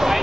Right?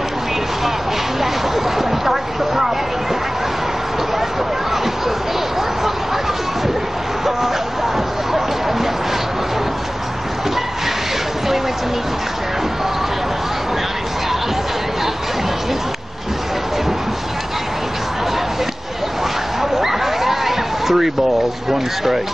Three balls, one strike.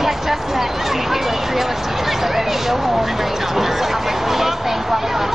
We had just met. We three of us teachers. So then we go home, right? What do you think? Blah, blah, blah.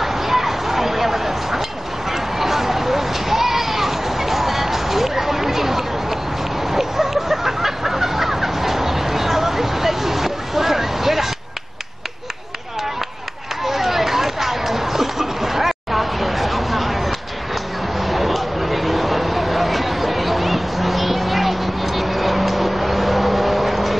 And Leah goes, I'm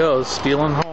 goes, stealing home.